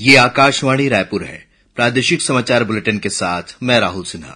ये आकाशवाणी रायपुर है। प्रादेशिक समाचार बुलेटिन के साथ मैं राहुल सिन्हा।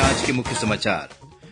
आज के मुख्य समाचार।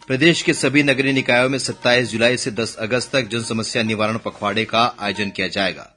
प्रदेश के सभी नगरीय निकायों में 27 जुलाई से 10 अगस्त तक जन समस्या निवारण पखवाड़े का आयोजन किया जाएगा।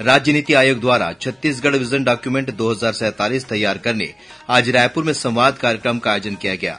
राज्य नीति आयोग द्वारा छत्तीसगढ़ विजन डॉक्यूमेंट दो हज़ार सैंतालीस तैयार करने आज रायपुर में संवाद कार्यक्रम का आयोजन किया गया।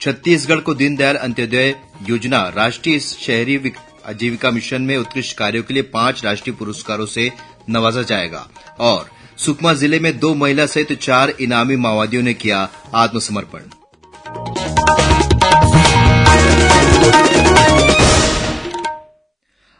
छत्तीसगढ़ को दीनदयाल अंत्योदय योजना राष्ट्रीय शहरी आजीविका मिशन में उत्कृष्ट कार्यों के लिए पाँच राष्ट्रीय पुरस्कारों से नवाजा जाएगा। और सुकमा ज़िले में दो महिला सहित चार इनामी माओवादियों ने किया आत्मसमर्पण।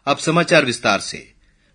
अब समाचार विस्तार से।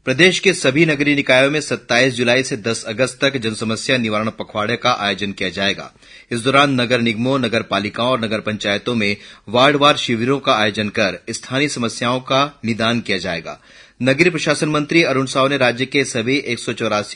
प्रदेश के सभी नगरीय निकायों में 27 जुलाई से 10 अगस्त तक जनसमस्या निवारण पखवाड़े का आयोजन किया जाएगा। इस दौरान नगर निगमों नगर पालिकाओं और नगर पंचायतों में वार्डवार शिविरों का आयोजन कर स्थानीय समस्याओं का निदान किया जाएगा। नगरीय प्रशासन मंत्री अरुण साव ने राज्य के सभी एक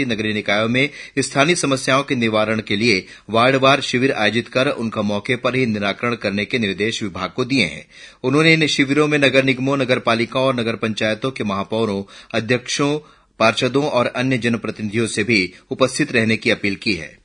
नगरीय निकायों में स्थानीय समस्याओं के निवारण के लिए वार्डवार शिविर आयोजित कर उनका मौके पर ही निराकरण करने के निर्देश विभाग को दिए हैं। उन्होंने इन शिविरों में नगर निगमों, नगर पालिकाओं और नगर पंचायतों के महापौरों, अध्यक्षों, पार्षदों और अन्य जनप्रतिनिधियों से भी उपस्थित रहने की अपील की है।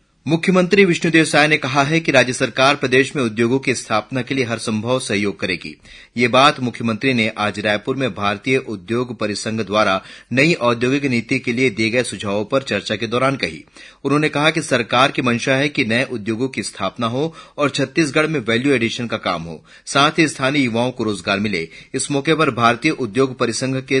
मुख्यमंत्री विष्णुदेव साय ने कहा है कि राज्य सरकार प्रदेश में उद्योगों की स्थापना के लिए हर संभव सहयोग करेगी। ये बात मुख्यमंत्री ने आज रायपुर में भारतीय उद्योग परिसंघ द्वारा नई औद्योगिक नीति के लिए दिए गए सुझावों पर चर्चा के दौरान कही। उन्होंने कहा कि सरकार की मंशा है कि नए उद्योगों की स्थापना हो और छत्तीसगढ़ में वैल्यू एडिशन का काम हो। साथ ही स्थानीय युवाओं को रोज़गार मिले। इस मौके पर भारतीय उद्योग परिसंघ के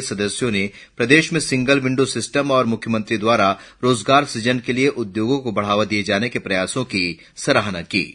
सदस्यों ने प्रदेश में सिंगल विंडो सिस्टम और मुख्यमंत्री द्वारा रोज़गार सृजन के लिए उद्योगों को बढ़ावा दिए जाने के प्रयासों की सराहना की।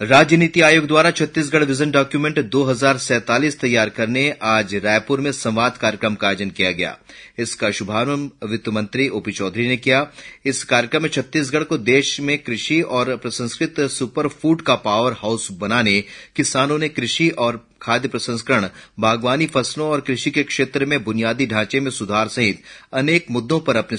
राज्य नीति आयोग द्वारा छत्तीसगढ़ विजन डॉक्यूमेंट दो हज़ार सैंतालीस तैयार करने आज रायपुर में संवाद कार्यक्रम का आयोजन किया गया। इसका शुभारंभ वित्त मंत्री ओपी चौधरी ने किया। इस कार्यक्रम में छत्तीसगढ़ को देश में कृषि और प्रसंस्कृत सुपर फ़ूड का पावर हाउस बनाने, किसानों ने कृषि और खाद्य प्रसंस्करण, बागवानी फ़सलों और कृषि के क्षेत्र में बुनियादी ढांचे में सुधार सहित अनेक मुद्दों पर अपने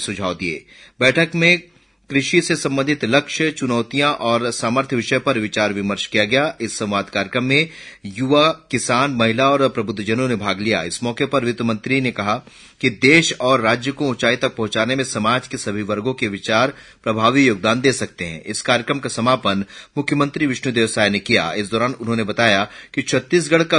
सुझाव दिए। बैठक में कृषि से संबंधित लक्ष्य, चुनौतियाँ और सामर्थ्य विषय पर विचार विमर्श किया गया। इस संवाद कार्यक्रम में युवा, किसान, महिला और प्रबुद्धजनों ने भाग लिया। इस मौके पर वित्त मंत्री ने कहा कि देश और राज्य को ऊंचाई तक पहुँचाने में समाज के सभी वर्गों के विचार प्रभावी योगदान दे सकते हैं। इस कार्यक्रम का समापन मुख्यमंत्री विष्णुदेव साय ने किया। इस दौरान उन्होंने बताया कि छत्तीसगढ़ का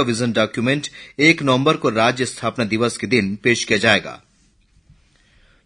विजन डॉक्यूमेंट एक नवंबर को राज्य स्थापना दिवस के दिन पेश किया जाएगा।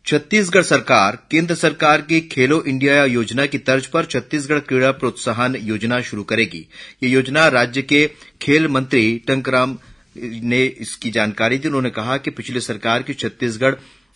छत्तीसगढ़ सरकार, केंद्र सरकार की खेलो इंडिया योजना की तर्ज पर छत्तीसगढ़ क्रीड़ा प्रोत्साहन योजना शुरू करेगी। ये योजना राज्य के खेल मंत्री टंकराम ने इसकी जानकारी दी। उन्होंने कहा कि पिछली सरकार की छत्तीसगढ़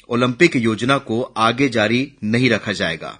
ओलंपिक योजना को आगे जारी नहीं रखा जाएगा।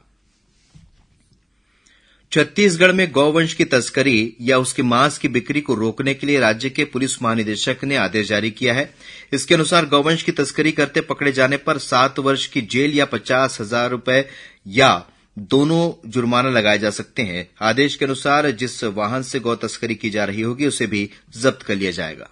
छत्तीसगढ़ में गौवंश की तस्करी या उसके मांस की बिक्री को रोकने के लिए राज्य के पुलिस महानिदेशक ने आदेश जारी किया है। इसके अनुसार गौवंश की तस्करी करते पकड़े जाने पर सात वर्ष की जेल या पचास हज़ार रुपये या दोनों जुर्माना लगाए जा सकते हैं। आदेश के अनुसार जिस वाहन से गौ तस्करी की जा रही होगी, उसे भी जब्त कर लिया जाएगा।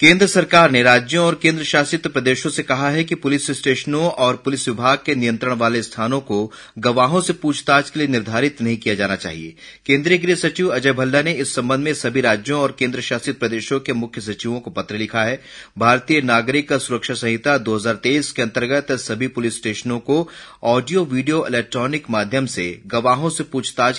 केंद्र सरकार ने राज्यों और केंद्र शासित प्रदेशों से कहा है कि पुलिस स्टेशनों और पुलिस विभाग के नियंत्रण वाले स्थानों को गवाहों से पूछताछ के लिए निर्धारित नहीं किया जाना चाहिए। केंद्रीय गृह सचिव अजय भल्ला ने इस संबंध में सभी राज्यों और केंद्र शासित प्रदेशों के मुख्य सचिवों को पत्र लिखा है। भारतीय नागरिक सुरक्षा संहिता दो हज़ार तेईस के अंतर्गत सभी पुलिस स्टेशनों को ऑडियो, वीडियो, इलेक्ट्रॉनिक माध्यम से गवाहों से पूछताछ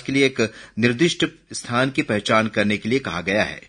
के लिए एक निर्दिष्ट स्थान की पहचान करने के लिए कहा गया है।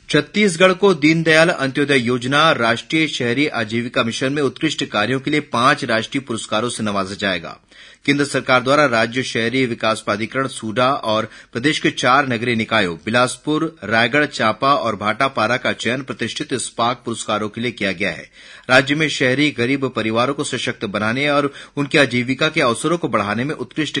छत्तीसगढ़ को दीनदयाल अंत्योदय योजना, राष्ट्रीय शहरी आजीविका मिशन में उत्कृष्ट कार्यों के लिए पाँच राष्ट्रीय पुरस्कारों से नवाजा जाएगा। केंद्र सरकार द्वारा राज्य शहरी विकास प्राधिकरण सूडा और प्रदेश के चार नगरीय निकायों, बिलासपुर, रायगढ़, चांपा और भाटापारा का चयन प्रतिष्ठित स्पार्क पुरस्कारों के लिए किया गया है। राज्य में शहरी गरीब परिवारों को सशक्त बनाने और उनकी आजीविका के अवसरों को बढ़ाने में उत्कृष्ट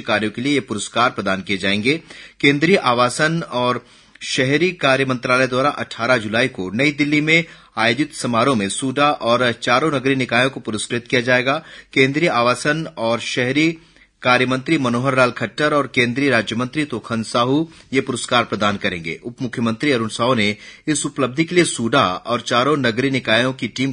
कार्यों के लिए ये पुरस्कार प्रदान किए जाएँगे। केंद्रीय आवासन और शहरी कार्य मंत्रालय द्वारा 18 जुलाई को नई दिल्ली में आयोजित समारोह में सूडा और चारों नगरीय निकायों को पुरस्कृत किया जाएगा। केंद्रीय आवासन और शहरी कार्य मंत्री मनोहर लाल खट्टर और केंद्रीय राज्य मंत्री तोखन साहू ये पुरस्कार प्रदान करेंगे। उप मुख्यमंत्री अरुण साहू ने इस उपलब्धि के लिए सूडा और चारों नगरीय निकायों की टीम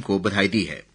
को बधाई दी है।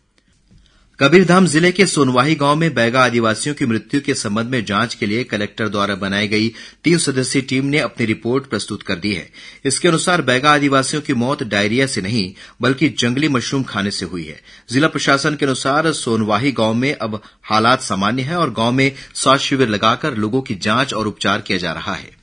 कबीरधाम ज़िले के सोनवाही गाँव में बैगा आदिवासियों की मृत्यु के संबंध में जाँच के लिए कलेक्टर द्वारा बनाई गई तीन सदस्यीय टीम ने अपनी रिपोर्ट प्रस्तुत कर दी है। इसके अनुसार बैगा आदिवासियों की मौत डायरिया से नहीं, बल्कि जंगली मशरूम खाने से हुई है। जिला प्रशासन के अनुसार सोनवाही गाँव में अब हालात सामान्य है और गाँव में स्वास्थ्य शिविर लगाकर लोगों की जाँच और उपचार किया जा रहा है।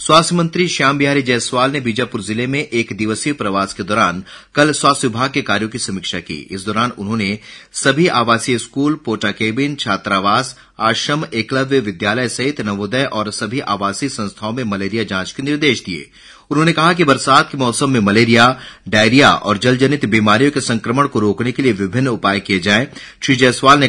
स्वास्थ्य मंत्री श्याम बिहारी जायसवाल ने बीजापुर ज़िले में एक दिवसीय प्रवास के दौरान कल स्वास्थ्य विभाग के कार्यों की समीक्षा की। इस दौरान उन्होंने सभी आवासीय स्कूल, पोटा केबिन, छात्रावास, आश्रम, एकलव्य विद्यालय सहित नवोदय और सभी आवासीय संस्थाओं में मलेरिया जाँच के निर्देश दिए। उन्होंने कहा कि बरसात के मौसम में मलेरिया, डायरिया और जलजनित बीमारियों के संक्रमण को रोकने के लिए विभिन्न उपाय किए जाएँ। श्री जायसवाल ने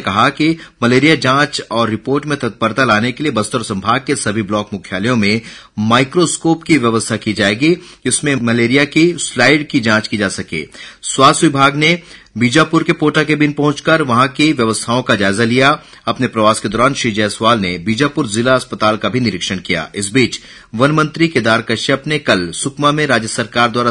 कहा कि मलेरिया जाँच और रिपोर्ट में तत्परता लाने के लिए बस्तर संभाग के सभी ब्लॉक मुख्यालयों में माइक्रोस्कोप की व्यवस्था की जाएगी, जिसमें मलेरिया की स्लाइड की जाँच की जा सके। स्वास्थ्य विभाग ने बीजापुर के पोटा केबिन पहुंचकर वहाँ की व्यवस्थाओं का जायजा लिया। अपने प्रवास के दौरान श्री जायसवाल ने बीजापुर जिला अस्पताल का भी निरीक्षण किया। इस बीच वन मंत्री केदार कश्यप ने कल सुकमा में राज्य सरकार द्वारा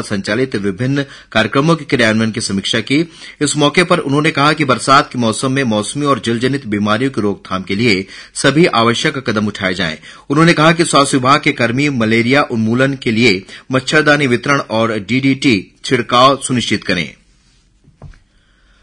संचालित विभिन्न कार्यक्रमों के क्रियान्वयन की समीक्षा की। इस मौके पर उन्होंने कहा कि बरसात के मौसम में मौसमी और जलजनित बीमारियों की रोकथाम के लिए सभी आवश्यक कदम उठाए जाएँ। उन्होंने कहा कि स्वास्थ्य विभाग के कर्मी मलेरिया उन्मूलन के लिए मच्छरदानी वितरण और डीडीटी छिड़काव सुनिश्चित करें।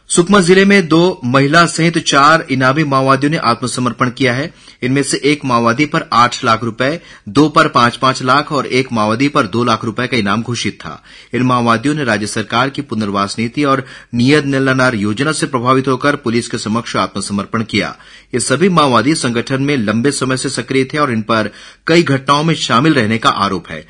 सुकमा ज़िले में दो महिला सहित चार इनामी माओवादियों ने आत्मसमर्पण किया है। इनमें से एक माओवादी पर आठ लाख रुपए, दो पर पाँच पाँच लाख और एक माओवादी पर दो लाख रुपए का इनाम घोषित था। इन माओवादियों ने राज्य सरकार की पुनर्वास नीति और नियत नल्लानार योजना से प्रभावित होकर पुलिस के समक्ष आत्मसमर्पण किया। ये सभी माओवादी संगठन में लंबे समय से सक्रिय थे और इन पर कई घटनाओं में शामिल रहने का आरोप है।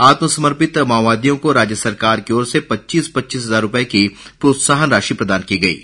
आत्मसमर्पित माओवादियों को राज्य सरकार की ओर से पच्चीस पच्चीस हज़ार रुपए की प्रोत्साहन राशि प्रदान की गई।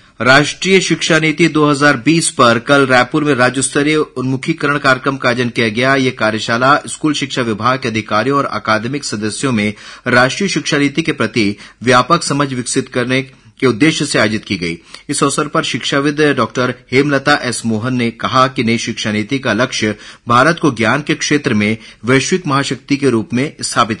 राष्ट्रीय शिक्षा नीति 2020 पर कल रायपुर में राज्य स्तरीय उन्मुखीकरण कार्यक्रम का आयोजन किया गया। यह कार्यशाला स्कूल शिक्षा विभाग के अधिकारियों और अकादमिक सदस्यों में राष्ट्रीय शिक्षा नीति के प्रति व्यापक समझ विकसित करने के उद्देश्य से आयोजित की गई। इस अवसर पर शिक्षाविद डॉक्टर हेमलता एस मोहन ने कहा कि नई शिक्षा नीति का लक्ष्य भारत को ज्ञान के क्षेत्र में वैश्विक महाशक्ति के रूप में स्थापित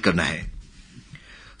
करना है।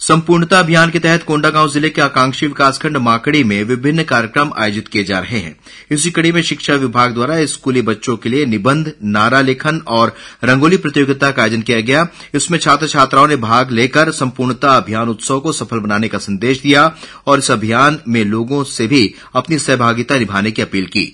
संपूर्णता अभियान के तहत कोंडागांव ज़िले के आकांक्षी विकासखंड माकड़ी में विभिन्न कार्यक्रम आयोजित किए जा रहे हैं। इसी कड़ी में शिक्षा विभाग द्वारा स्कूली बच्चों के लिए निबंध, नारा लेखन और रंगोली प्रतियोगिता का आयोजन किया गया। इसमें छात्र छात्राओं ने भाग लेकर संपूर्णता अभियान उत्सव को सफल बनाने का संदेश दिया और इस अभियान में लोगों से भी अपनी सहभागिता निभाने की अपील की।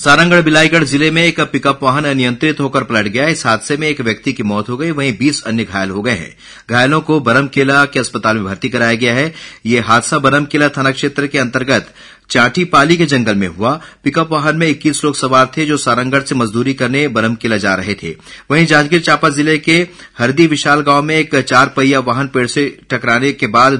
सारंगढ़ बिलाईगढ़ ज़िले में एक पिकअप वाहन अनियंत्रित होकर पलट गया। इस हादसे में एक व्यक्ति की मौत हो गई। वहीं बीस अन्य घायल हो गए हैं। घायलों को बरमकेला के अस्पताल में भर्ती कराया गया है। यह हादसा बरमकेला थाना क्षेत्र के अंतर्गत चाटी पाली के जंगल में हुआ। पिकअप वाहन में 21 लोग सवार थे जो सारंगढ़ से मजदूरी करने बरमकेला जा रहे थे। वहीं जांजगीर चांपा ज़िले के हरदी विशाल गाँव में एक चार पहिया वाहन पेड़ से टकराने के बाद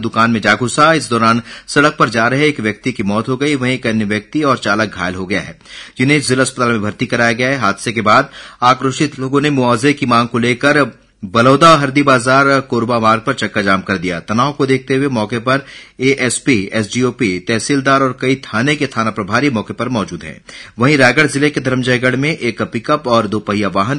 दुकान में जा घुसा इस दौरान सड़क पर जा रहे एक व्यक्ति की मौत हो गई। वहीं एक अन्य व्यक्ति और चालक घायल हो गया है, जिन्हें जिला अस्पताल में भर्ती कराया गया है। हादसे के बाद आक्रोशित लोगों ने मुआवजे की मांग को लेकर बलौदा हरदी बाज़ार कोरबा मार्ग पर चक्का जाम कर दिया। तनाव को देखते हुए मौके पर एएसपी एसडीओपी तहसीलदार और कई थाने के थाना प्रभारी मौके पर मौजूद हैं। वहीं रायगढ़ ज़िले के धर्मजयगढ़ में एक पिकअप और दोपहिया वाहन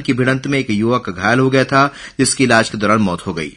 की भिड़ंत में एक युवक घायल हो गया था, जिसकी इलाज के दौरान मौत हो गई।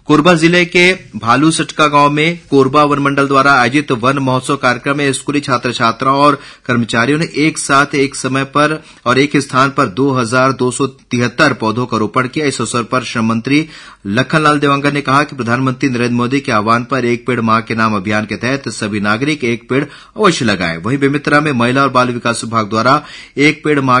कोरबा ज़िले के भालू सटका गाँव में कोरबा वन मंडल द्वारा आयोजित वन महोत्सव कार्यक्रम में स्कूली छात्र छात्राओं और कर्मचारियों ने एक साथ एक समय पर और एक स्थान पर दो हज़ार दो सौ तिहत्तर पौधों का रोपण किया। इस अवसर पर श्रम मंत्री लखनलाल देवांगन ने कहा कि प्रधानमंत्री नरेंद्र मोदी के आह्वान पर एक पेड़ माँ के नाम अभियान के तहत सभी नागरिक एक पेड़ अवश्य लगाएँ। वहीं बेमित्रा में महिला और बाल विकास विभाग द्वारा एक पेड़ माँ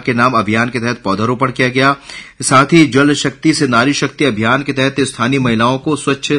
के नाम अभियान के तहत पौधारोपण किया गया। साथ ही जल शक्ति से नारी शक्ति अभियान के तहत स्थानीय महिलाओं को स्वच्छ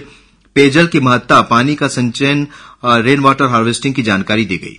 पेयजल की महत्ता, पानी का संचयन रेन वाटर हार्वेस्टिंग की जानकारी दी गई।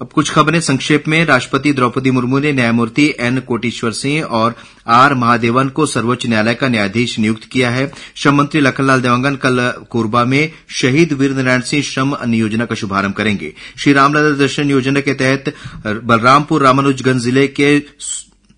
अब कुछ खबरें संक्षेप में। राष्ट्रपति द्रौपदी मुर्मू ने न्यायमूर्ति एन कोटेश्वर सिंह और आर महादेवन को सर्वोच्च न्यायालय का न्यायाधीश नियुक्त किया है। श्रम मंत्री लखनलाल देवांगन कल कोरबा में शहीद वीर नारायण सिंह श्रम योजना का शुभारंभ करेंगे। श्री रामलला दर्शन योजना के तहत बलरामपुर, रामानुजगंज ज़िले के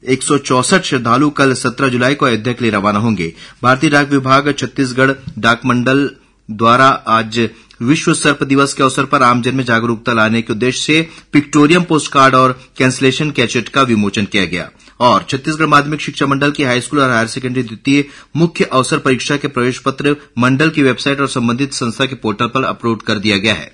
एक श्रद्धालु कल 17 जुलाई को अयोध्या के लिए रवाना होंगे। भारतीय डाक विभाग छत्तीसगढ़ डाक मंडल द्वारा आज विश्व सर्प दिवस के अवसर पर आमजन में जागरूकता लाने के उद्देश्य से पिक्टोरियम पोस्ट कार्ड और कैंसलेशन कैचेट का विमोचन किया गया। और छत्तीसगढ़ माध्यमिक शिक्षा मंडल की हाईस्कूल और हायर सेकेंडरी द्वितीय मुख्य अवसर परीक्षा के प्रवेश पत्र मंडल की वेबसाइट और संबंधित संस्था के पोर्टल पर अपलोड कर दिया गया है।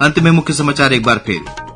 अंत में मुख्य समाचार एक बार फिर।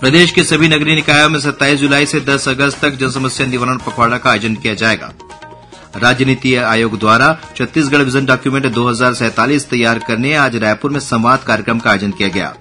प्रदेश के सभी नगरीय निकायों में 27 जुलाई से 10 अगस्त तक जनसमस्या निवारण पखवाड़ा का आयोजन किया जाएगा। राज्य नीति आयोग द्वारा छत्तीसगढ़ विजन डॉक्यूमेंट दो हज़ार सैंतालीस तैयार करने आज रायपुर में संवाद कार्यक्रम का आयोजन किया गया।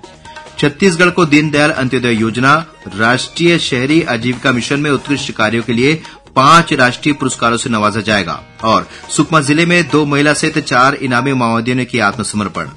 छत्तीसगढ़ को दीनदयाल अंत्योदय योजना, राष्ट्रीय शहरी आजीविका मिशन में उत्कृष्ट कार्यों के लिए पाँच राष्ट्रीय पुरस्कारों से नवाजा जाएगा और सुकमा ज़िले में दो महिला सहित चार इनामी माओवादियों ने किया आत्मसमर्पण।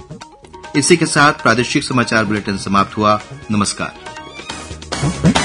इसी के साथ प्रादेशिक समाचार बुलेटिन समाप्त हुआ। नमस्कार। Okay.